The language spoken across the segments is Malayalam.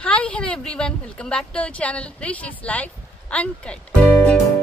Hi, hello everyone. Welcome back to our channel Rishi's Life Uncut.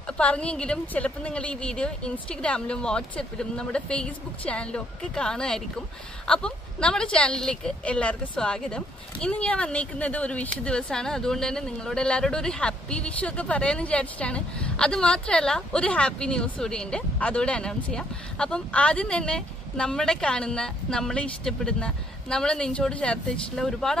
പറഞ്ഞെങ്കിലും ചിലപ്പോൾ നിങ്ങൾ ഈ വീഡിയോ ഇൻസ്റ്റഗ്രാമിലും വാട്സപ്പിലും നമ്മുടെ ഫേസ്ബുക്ക് ചാനലും ഒക്കെ കാണുമായിരിക്കും. അപ്പം നമ്മുടെ ചാനലിലേക്ക് എല്ലാവർക്കും സ്വാഗതം. ഇന്ന് ഞാൻ വന്നേക്കുന്നത് ഒരു വിഷു ദിവസമാണ്. അതുകൊണ്ട് തന്നെ നിങ്ങളോട് എല്ലാവരോടും ഒരു ഹാപ്പി വിഷു ഒക്കെ പറയാമെന്ന് വിചാരിച്ചിട്ടാണ്. അത് മാത്രമല്ല ഒരു ഹാപ്പി ന്യൂസ് കൂടിയുണ്ട് അതോടെ അനൗൺസ് ചെയ്യാം. അപ്പം ആദ്യം തന്നെ നമ്മളെ കാണുന്ന നമ്മളെ ഇഷ്ടപ്പെടുന്ന നമ്മളെ നെഞ്ചോട് ചേർത്ത് വെച്ചിട്ടുള്ള ഒരുപാട്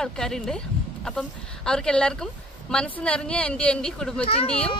ആൾക്കാരുണ്ട്. അപ്പം അവർക്ക് എല്ലാവർക്കും മനസ്സ് നിറഞ്ഞ എന്റെ എന്റെ കുടുംബത്തിന്റെയും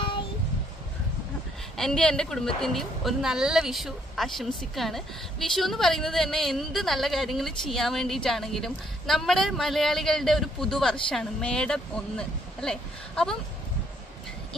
എന്റെ എന്റെ കുടുംബത്തിന്റെയും ഒരു നല്ല വിഷു ആശംസിക്കാണ്. വിഷു എന്ന് പറയുന്നത് തന്നെ എന്ത് നല്ല കാര്യങ്ങൾ ചെയ്യാൻ വേണ്ടിയിട്ടാണെങ്കിലും നമ്മുടെ മലയാളികളുടെ ഒരു പുതുവർഷമാണ് മേടം ഒന്ന് അല്ലേ? അപ്പം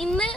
ഇന്ന്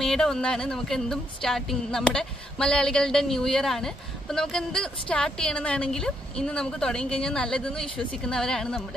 മേടം ഒന്നാണ്. നമുക്ക് എന്തും സ്റ്റാർട്ടിങ് നമ്മുടെ മലയാളികളുടെ ന്യൂ ഇയർ ആണ്. അപ്പം നമുക്ക് എന്ത് സ്റ്റാർട്ട് ചെയ്യണമെന്നാണെങ്കിലും ഇന്ന് നമുക്ക് തുടങ്ങി കഴിഞ്ഞാൽ നല്ലതെന്ന് വിശ്വസിക്കുന്നവരാണ് നമ്മൾ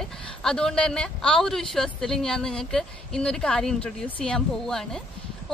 അതുകൊണ്ട് തന്നെ ആ ഒരു വിശ്വാസത്തിൽ ഞാൻ നിങ്ങൾക്ക് ഇന്നൊരു കാര്യം ഇൻട്രൊഡ്യൂസ് ചെയ്യാൻ പോവുകയാണ്.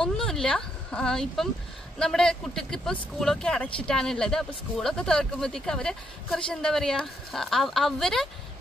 ഒന്നുമില്ല ഇപ്പം നമ്മുടെ കുട്ടിക്ക് ഇപ്പോൾ സ്കൂളൊക്കെ അടച്ചിട്ടാണുള്ളത്. അപ്പോൾ സ്കൂളൊക്കെ തുറക്കുമ്പോഴത്തേക്ക് അവർ കുറച്ച് എന്താ പറയുക അവർ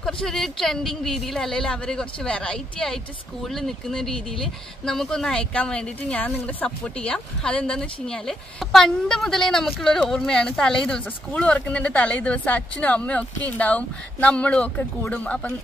കുറച്ചൊരു ട്രെൻഡിങ് രീതിയിൽ അല്ലെങ്കിൽ അവർ കുറച്ച് വെറൈറ്റി ആയിട്ട് സ്കൂളിൽ നിൽക്കുന്ന രീതിയിൽ നമുക്കൊന്ന് അയക്കാൻ വേണ്ടിയിട്ട് ഞാൻ നിങ്ങളെ സപ്പോർട്ട് ചെയ്യാം. അതെന്താന്ന് വെച്ച് കഴിഞ്ഞാൽ പണ്ട് മുതലേ നമുക്കുള്ള ഒരു ഓർമ്മയാണ് തലേ ദിവസം. സ്കൂൾ തുറക്കുന്നതിന്റെ തലേ ദിവസം അച്ഛനും അമ്മയും ഒക്കെ ഉണ്ടാവും നമ്മളും ഒക്കെ കൂടും. അപ്പം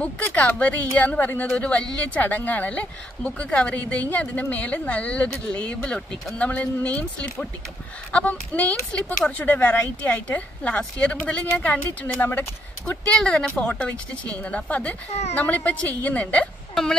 ബുക്ക് കവർ ചെയ്യുക എന്ന് പറയുന്നത് ഒരു വലിയ ചടങ്ങാണ് അല്ലേ ബുക്ക് കവർ ചെയ്ത് കഴിഞ്ഞാൽ അതിന്റെ മേലെ നല്ലൊരു ലേബിൾ ഒട്ടിക്കും. നമ്മൾ നെയിം സ്ലിപ്പ് ഒട്ടിക്കും. അപ്പം നെയിം സ്ലിപ്പ് കുറച്ചുകൂടെ വെറൈറ്റി ആയിട്ട് ലാസ്റ്റ് ഇയർ മുതൽ ഞാൻ കണ്ടിട്ടുണ്ട് നമ്മുടെ കുട്ടികളുടെ തന്നെ ഫോട്ടോ വെച്ചിട്ട് ചെയ്യുന്നത്. അപ്പം അത് നമ്മളിപ്പോൾ ചെയ്യുന്നുണ്ട്. നമ്മൾ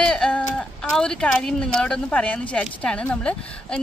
ആ ഒരു കാര്യം നിങ്ങളോടൊന്ന് പറയാമെന്ന് വിചാരിച്ചിട്ടാണ് നമ്മൾ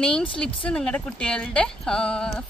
നെയിം സ്ലിപ്സ് നിങ്ങളുടെ കുട്ടികളുടെ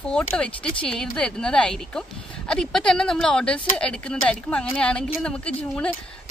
ഫോട്ടോ വെച്ചിട്ട് ചെയ്ത് തരുന്നതായിരിക്കും. അതിപ്പോൾ തന്നെ നമ്മൾ ഓർഡേഴ്സ് എടുക്കുന്നതായിരിക്കും. അങ്ങനെയാണെങ്കിൽ നമുക്ക് ജൂൺ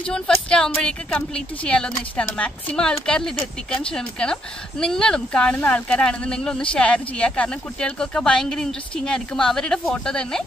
ജൂൺ ഫസ്റ്റ് ആകുമ്പോഴേക്ക് കംപ്ലീറ്റ് ചെയ്യാമല്ലോ എന്ന് വെച്ചിട്ടാണ്. മാക്സിമം ആൾക്കാരിൽ ഇത് എത്തിക്കാൻ ശ്രമിക്കണം. നിങ്ങളും കാണുന്ന ആൾക്കാരാണെന്നുണ്ടെങ്കിൽ ഒന്ന് ഷെയർ ചെയ്യുക കാരണം കുട്ടികൾക്കൊക്കെ ഭയങ്കര ഇൻട്രസ്റ്റിംഗ് ആയിരിക്കും അവരുടെ ഫോട്ടോ തന്നെ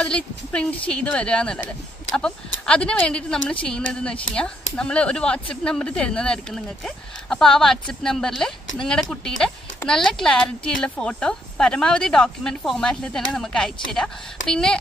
അതിൽ പ്രിന്റ് ചെയ്ത് വരിക എന്നുള്ളത്. അപ്പം അതിന് വേണ്ടിയിട്ട് നമ്മൾ ചെയ്യുന്നതെന്ന് വെച്ച് കഴിഞ്ഞാൽ നമ്മൾ ഒരു വാട്സപ്പ് നമ്പർ തരുന്നതായിരിക്കും നിങ്ങൾക്ക്. അപ്പോൾ ആ വാട്സപ്പ് നമ്പറിൽ നിങ്ങളുടെ കുട്ടിയുടെ നല്ല ക്ലാരിറ്റി ഉള്ള ഫോട്ടോ പരമാവധി ഡോക്യുമെന്റ് ഫോമാറ്റിൽ തന്നെ നമുക്ക് അയച്ചു തരാം. പിന്നെ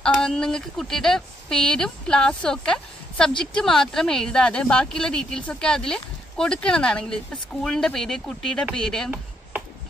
നിങ്ങൾക്ക് കുട്ടിയുടെ പേരും ക്ലാസ്സും ഒക്കെ സബ്ജക്റ്റ് മാത്രം എഴുതാതെ ബാക്കിയുള്ള ഡീറ്റെയിൽസ് ഒക്കെ അതിൽ കൊടുക്കണമെന്നാണെങ്കിൽ ഇപ്പം സ്കൂളിന്റെ പേര് കുട്ടിയുടെ പേര്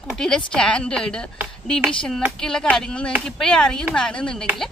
കുട്ടിയുടെ സ്റ്റാൻഡേർഡ് ഡിവിഷൻ എന്നൊക്കെയുള്ള കാര്യങ്ങൾ നിങ്ങൾക്ക് ഇപ്പോഴേ അറിയുന്നതാണെന്നുണ്ടെങ്കിൽ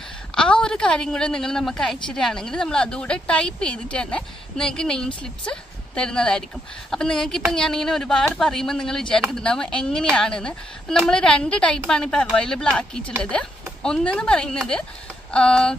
ആ ഒരു കാര്യം കൂടെ നിങ്ങൾ നമുക്ക് അയച്ചു തരികയാണെങ്കിൽ നമ്മൾ അതുകൂടെ ടൈപ്പ് ചെയ്തിട്ട് തന്നെ നിങ്ങൾക്ക് നെയിം സ്ലിപ്സ് തരുന്നതായിരിക്കും. അപ്പം നിങ്ങൾക്കിപ്പം ഞാനിങ്ങനെ ഒരുപാട് പറയുമ്പോൾ നിങ്ങൾ വിചാരിക്കുന്നുണ്ടാവും എങ്ങനെയാണെന്ന്. അപ്പം നമ്മൾ രണ്ട് ടൈപ്പാണ് ഇപ്പോൾ അവൈലബിൾ ആക്കിയിട്ടുള്ളത്. ഒന്നെന്ന് പറയുന്നത്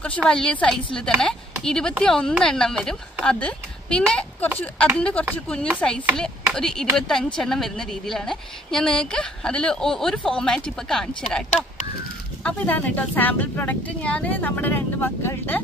കുറച്ച് വലിയ സൈസിൽ തന്നെ ഇരുപത്തി ഒന്നെണ്ണം വരും അത്. പിന്നെ കുറച്ച് അതിന്റെ കുറച്ച് കുഞ്ഞു സൈസിൽ ഒരു ഇരുപത്തഞ്ചെണ്ണം വരുന്ന രീതിയിലാണ്. ഞാൻ നിങ്ങൾക്ക് അതിൽ ഒരു ഫോമാറ്റ് ഇപ്പോൾ കാണിച്ചു തരാം കേട്ടോ. അപ്പോൾ ഇതാണ് കേട്ടോ സാമ്പിൾ പ്രൊഡക്റ്റ് ഞാൻ നമ്മുടെ രണ്ട് മക്കളുടെ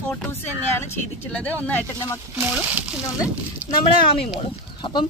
ഫോട്ടോസ് തന്നെയാണ് ചെയ്തിട്ടുള്ളത്. ഒന്ന് ഏട്ടന്റെ മോളും പിന്നെ ഒന്ന് നമ്മുടെ ആമി മോളും. അപ്പം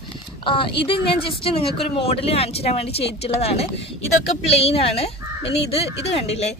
ഇത് ഞാൻ ജസ്റ്റ് നിങ്ങൾക്കൊരു മോഡൽ കാണിച്ചു തരാൻ വേണ്ടി ചെയ്തിട്ടുള്ളതാണ്. ഇതൊക്കെ പ്ലെയിൻ ആണ്. പിന്നെ ഇത് ഇത് കണ്ടില്ലേ?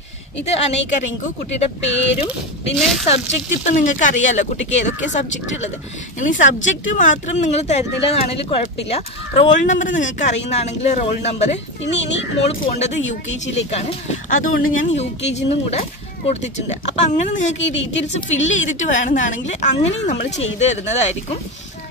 ഇത് അനേക റിങ്കു കുട്ടിയുടെ പേരും പിന്നെ സബ്ജക്റ്റ് ഇപ്പം നിങ്ങൾക്ക് അറിയാമല്ലോ കുട്ടിക്ക് ഏതൊക്കെ സബ്ജക്റ്റ് ഉള്ളത്. ഇനി സബ്ജക്റ്റ് മാത്രം നിങ്ങൾ തരുന്നില്ല എന്നാണെങ്കിൽ കുഴപ്പമില്ല. റോൾ നമ്പർ നിങ്ങൾക്ക് അറിയുന്നതാണെങ്കിൽ റോൾ നമ്പർ പിന്നെ ഇനി മോൾ പോകേണ്ടത് യു കെ ജിയിലേക്കാണ്. അതുകൊണ്ട് ഞാൻ യു കെ ജിന്നും കൂടെ കൊടുത്തിട്ടുണ്ട്. അപ്പം അങ്ങനെ നിങ്ങൾക്ക് ഈ ഡീറ്റെയിൽസ് ഫില്ല് ചെയ്തിട്ട് വേണമെന്നാണെങ്കിൽ അങ്ങനെയും നമ്മൾ ചെയ്തു തരുന്നതായിരിക്കും.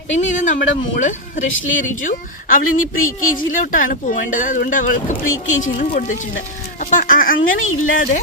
പിന്നെ ഇത് നമ്മുടെ മോൾ റിഷ്ലി റിജു. അവൾ ഇനി പ്രീ കെ ജിയിലോട്ടാണ് പോകേണ്ടത് അതുകൊണ്ട് അവൾക്ക് പ്രീ കെ ജിന്നും കൊടുത്തിട്ടുണ്ട്. അപ്പം അങ്ങനെ ഇല്ലാതെ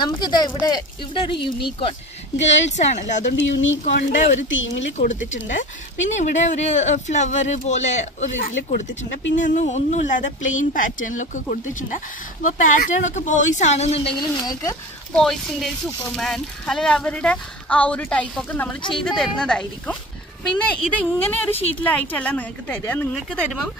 നമുക്കിത് ഇവിടെ ഇവിടെ ഒരു യൂണിക്കോൺ ഗേൾസ് ആണല്ലോ. അതുകൊണ്ട് യൂണിക്കോണിന്റെ ഒരു തീമിൽ കൊടുത്തിട്ടുണ്ട്. പിന്നെ ഇവിടെ ഒരു ഫ്ലവർ പോലെ ഒരു ഇതിൽ കൊടുത്തിട്ടുണ്ട്. പിന്നെ ഒന്നും ഒന്നുമില്ലാതെ പ്ലെയിൻ പാറ്റേണിലൊക്കെ കൊടുത്തിട്ടുണ്ട്. അപ്പോൾ പാറ്റേൺ ഒക്കെ ബോയ്സ് ആണെന്നുണ്ടെങ്കിൽ നിങ്ങൾക്ക് ബോയ്സിന്റെ സൂപ്പർമാൻ അല്ലെങ്കിൽ അവരുടെ ആ ഒരു ടൈപ്പൊക്കെ നമ്മൾ ചെയ്തു തരുന്നതായിരിക്കും. പിന്നെ ഇത് ഇങ്ങനെ ഒരു ഷീറ്റിലായിട്ടല്ല നിങ്ങൾക്ക് തരിക. നിങ്ങൾക്ക് തരുമ്പം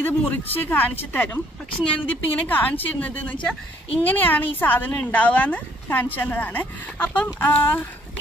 ഇത് മുറിച്ച് കാണിച്ച് തരും. പക്ഷെ ഞാൻ ഇതിപ്പോൾ ഇങ്ങനെ കാണിച്ചു തരുന്നത് എന്ന് വെച്ചാൽ ഇങ്ങനെയാണ് ഈ സാധനം ഉണ്ടാവുക എന്ന് കാണിച്ചു തന്നതാണ്. അപ്പം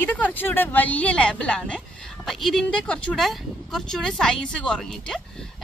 ഇത് കുറച്ചുകൂടെ വലിയ ലേബിളാണ് അപ്പം ഇതിന്റെ കുറച്ചുകൂടെ കുറച്ചുകൂടെ സൈസ് കുറഞ്ഞിട്ട്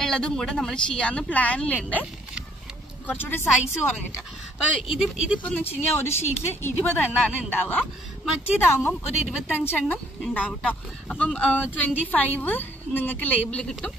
ഉള്ളതും കൂടെ നമ്മൾ ചെയ്യാമെന്ന് പ്ലാനിലുണ്ട് കുറച്ചുകൂടി സൈസ് കുറഞ്ഞിട്ട്. അപ്പൊ ഇത് ഇതിപ്പോ എന്ന് വെച്ച് കഴിഞ്ഞാൽ ഒരു ഷീറ്റിൽ ഇരുപത് എണ്ണാണ് ഉണ്ടാവുക മറ്റേതാകുമ്പം ഒരു ഇരുപത്തഞ്ചെണ്ണം ഉണ്ടാവും കേട്ടോ അപ്പം ട്വന്റി ഫൈവ് നിങ്ങൾക്ക് ലേബിൾ കിട്ടും.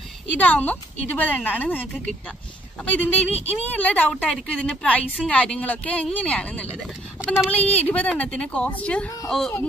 ഇരുപത് എണ്ണാണ് നിങ്ങൾക്ക് കിട്ടുക. അപ്പൊ ഇതിന്റെ ഇനി ഇനിയുള്ള ഡൗട്ട് ആയിരിക്കും ഇതിന്റെ പ്രൈസും കാര്യങ്ങളൊക്കെ എങ്ങനെയാണെന്നുള്ളത്. അപ്പൊ നമ്മൾ ഈ ഇരുപതെണ്ണത്തിന് കോസ്റ്റ്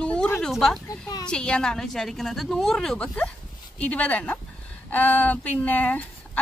നൂറ് രൂപ ചെയ്യാന്നാണ് വിചാരിക്കുന്നത്. നൂറ് രൂപക്ക് ഇരുപതെണ്ണം പിന്നെ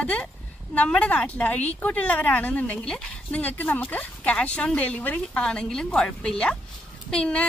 അത് നമ്മുടെ നാട്ടിൽ അഴീക്കോട്ടുള്ളവരാണെന്നുണ്ടെങ്കിൽ നിങ്ങൾക്ക് നമുക്ക് ക്യാഷ് ഓൺ ഡെലിവറി ആണെങ്കിലും കുഴപ്പമില്ല. പിന്നെ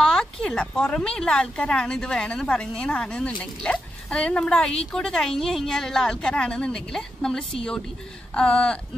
ബാക്കിയുള്ള പുറമേ ഉള്ള ആൾക്കാരാണ് ഇത് വേണമെന്ന് പറയുന്നതെന്നാണെന്നുണ്ടെങ്കിൽ അതായത് നമ്മുടെ അഴീക്കോട് കഴിഞ്ഞ് കഴിഞ്ഞാലുള്ള ആൾക്കാരാണെന്നുണ്ടെങ്കിൽ നമ്മൾ സി ഒ ഡി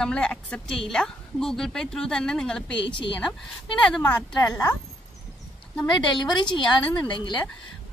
നമ്മൾ അക്സെപ്റ്റ് ചെയ്യില്ല. ഗൂഗിൾ പേ ത്രൂ തന്നെ നിങ്ങൾ പേ ചെയ്യണം. പിന്നെ അത് മാത്രമല്ല നമ്മൾ ഡെലിവറി ചെയ്യുകയാണെന്നുണ്ടെങ്കിൽ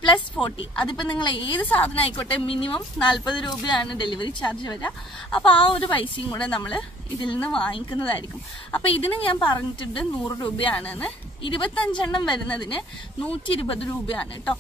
പ്ലസ് ഫോർട്ടി അതിപ്പോൾ നിങ്ങൾ ഏത് സാധനം ആയിക്കോട്ടെ മിനിമം നാൽപ്പത് രൂപയാണ് ഡെലിവറി ചാർജ് വരിക. അപ്പോൾ ആ ഒരു പൈസയും കൂടെ നമ്മൾ ഇതിൽ നിന്ന് വാങ്ങിക്കുന്നതായിരിക്കും. അപ്പോൾ ഇതിന് ഞാൻ പറഞ്ഞിട്ടുണ്ട് നൂറ് രൂപയാണെന്ന്. ഇരുപത്തഞ്ചെണ്ണം വരുന്നതിന് നൂറ്റി ഇരുപത് രൂപയാണ് കേട്ടോ.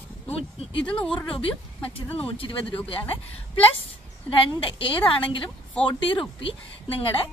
ഇത് നൂറ് രൂപയും മറ്റേത് നൂറ്റി ഇരുപത് രൂപയാണ്. പ്ലസ് രണ്ട് ഏതാണെങ്കിലും ഫോർട്ടി റുപ്പി നിങ്ങളുടെ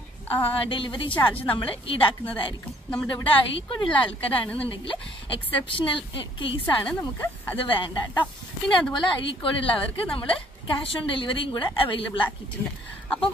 ഡെലിവറി ചാർജ് നമ്മൾ ഈടാക്കുന്നതായിരിക്കും. നമ്മുടെ ഇവിടെ അഴീക്കോടുള്ള ആൾക്കാരാണെന്നുണ്ടെങ്കിൽ എക്സെപ്ഷണൽ കേസാണ് നമുക്ക് അത് വേണ്ട കേട്ടോ. പിന്നെ അതുപോലെ അഴീക്കോടുള്ളവർക്ക് നമ്മൾ ക്യാഷ് ഓൺ ഡെലിവറിയും കൂടെ അവൈലബിൾ ആക്കിയിട്ടുണ്ട്. അപ്പം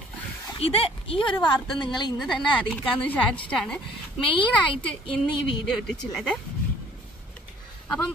ഇത് ഈ ഒരു വാർത്ത നിങ്ങൾ ഇന്ന് തന്നെ അറിയിക്കാമെന്ന് വിചാരിച്ചിട്ടാണ് മെയിനായിട്ട് ഇന്ന് ഈ വീഡിയോ ഇട്ടിട്ടുള്ളത്. അപ്പം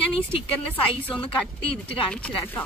ഞാൻ ഈ സ്റ്റിക്കറിന്റെ സൈസ് ഒന്ന് കട്ട് ചെയ്തിട്ട് കാണിച്ചു തരാം കേട്ടോ.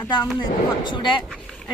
അതാകുമ്പോൾ നിങ്ങൾക്ക് കുറച്ചുകൂടെ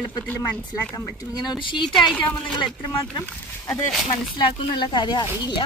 എളുപ്പത്തിൽ മനസ്സിലാക്കാൻ പറ്റും. ഇങ്ങനെ ഒരു ഷീറ്റ് ആയിട്ടാകുമ്പോൾ നിങ്ങൾ എത്രമാത്രം അത് മനസ്സിലാക്കും എന്നുള്ള കാര്യം അറിയില്ല.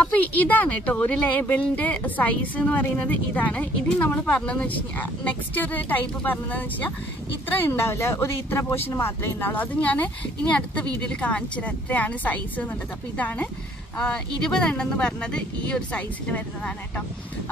അപ്പൊ ഇതാണ് കേട്ടോ ഒരു ലേബലിന്റെ സൈസ് എന്ന് പറയുന്നത് ഇതാണ്. ഇതിൽ നമ്മൾ പറഞ്ഞതെന്ന് വെച്ച് കഴിഞ്ഞാൽ നെക്സ്റ്റ് ഒരു ടൈപ്പ് പറഞ്ഞതെന്ന് വെച്ച് കഴിഞ്ഞാൽ ഇത്ര ഉണ്ടാവില്ല. ഒരു ഇത്ര പോർഷൻ മാത്രമേ ഉണ്ടാവുള്ളൂ. അത് ഞാൻ ഇനി അടുത്ത വീഡിയോയിൽ കാണിച്ചു തരാം എത്രയാണ് സൈസ് എന്നുള്ളത്. അപ്പൊ ഇതാണ് ഇരുപതെണ്ണം എന്ന് പറഞ്ഞത് ഈ ഒരു സൈസിൽ വരുന്നതാണ് കേട്ടോ.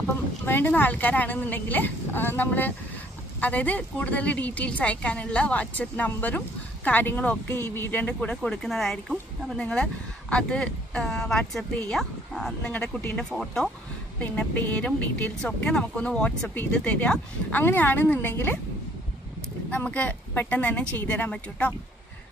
അപ്പം വേണ്ടുന്ന ആൾക്കാരാണെന്നുണ്ടെങ്കിൽ നമ്മൾ അതായത് കൂടുതൽ ഡീറ്റെയിൽസ് അയക്കാനുള്ള വാട്സപ്പ് നമ്പറും കാര്യങ്ങളും ഒക്കെ ഈ വീഡിയോന്റെ കൂടെ കൊടുക്കുന്നതായിരിക്കും. അപ്പോൾ നിങ്ങൾ അത് വാട്സപ്പ് ചെയ്യുക നിങ്ങളുടെ കുട്ടീന്റെ ഫോട്ടോ പിന്നെ പേരും ഡീറ്റെയിൽസും ഒക്കെ നമുക്കൊന്ന് വാട്സപ്പ് ചെയ്ത് തരിക അങ്ങനെയാണെന്നുണ്ടെങ്കിൽ നമുക്ക് പെട്ടെന്ന് തന്നെ ചെയ്തു തരാൻ പറ്റും കേട്ടോ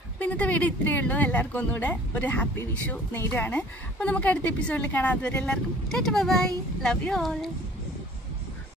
അപ്പോൾ ഇന്നത്തെ വീഡിയോ ഇത്രയേ ഉള്ളൂ. എല്ലാവർക്കും ഒന്നുകൂടെ ഒരു ഹാപ്പി വിഷു നേരാണ്. അപ്പോൾ നമുക്ക് അടുത്ത എപ്പിസോഡിൽ കാണാം. അതുവരെ എല്ലാവർക്കും bye bye. Love you all